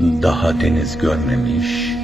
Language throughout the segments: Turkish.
Daha deniz görmemiş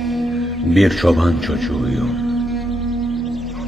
bir çoban çocuğuyum.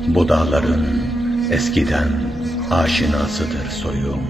Bu dağların eskiden aşinasıdır soyum.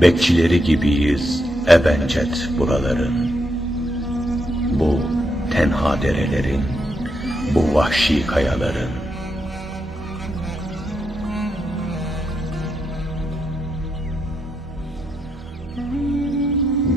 Bekçileri gibiyiz ebencet buraların. Bu tenha derelerin, bu vahşi kayaların.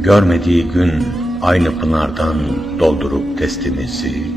Görmediği gün aynı pınardan doldurup testimizi,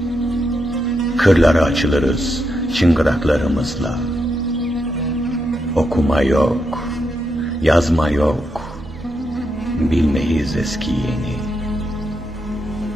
kırlara açılırız çıngıraklarımızla. Okuma yok, yazma yok, bilmeyiz eski yeni.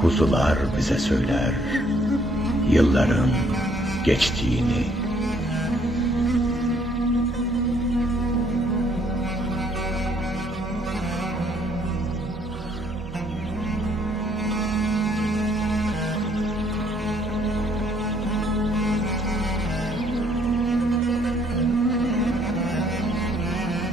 Kuzular bize söyler yılların geçtiğini.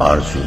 Arzu,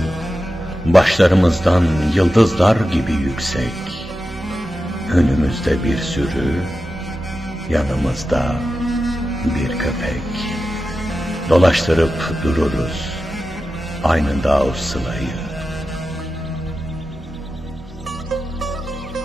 başlarımızdan yıldızlar gibi yüksek. Önümüzde bir sürü, yanımızda bir köpek. Dolaştırıp dururuz, aynında o sılayı.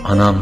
Anam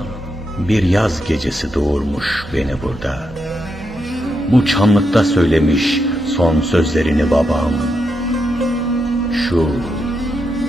bir yaz gecesi doğurmuş beni burada. Bu çamlıkta söylemiş son sözlerini babam. Şu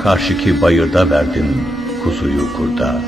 karşıki bayırda verdim kuzuyu kurda.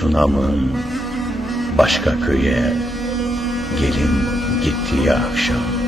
Sunamın başka köye gelin gittiği akşam.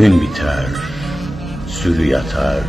Gün biter, sürü yatar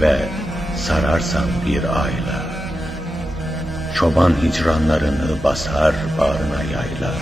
ve sararsan bir ayla. Çoban hicranlarını basar bağrına yayla.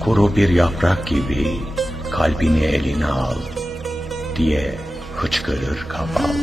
Kuru bir yaprak gibi kalbini eline al diye hıçkırır kaval.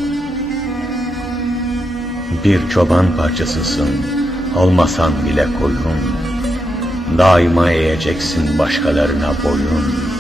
Bir çoban parçasısın, olmasan bile koyun. Daima eğeceksin başkalarına boyun.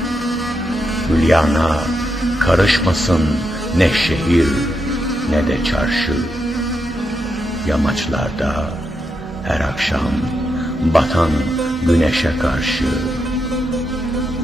Hülyana karışmasın ne şehir ne de çarşı. Yamaçlarda her akşam batan güneşe karşı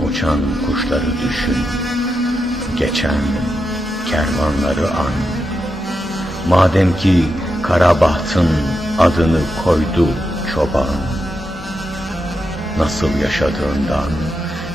uçan kuşları düşün. Geçen kervanları an. Madem ki Karabaht'ın adını koydu çoban. Nasıl yaşadığından,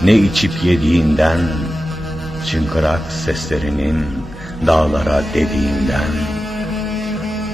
ne içip yediğinden, çıngırak seslerinin dağlara dediğinden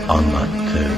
anlattı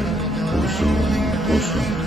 uzun uzun.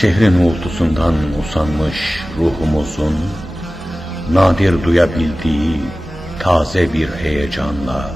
Şehrin uğultusundan usanmış ruhumuzun nadir duyabildiği taze bir heyecanla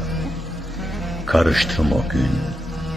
karıştım o gün,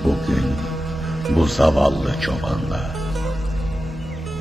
bugün bu zavallı çobanla.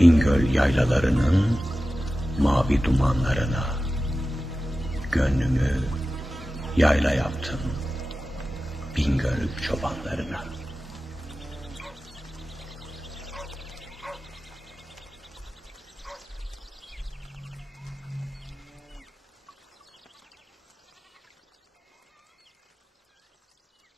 Bingöl yaylalarının mavi dumanlarına gönlümü yayla yaptım Bingöl çobanlarına.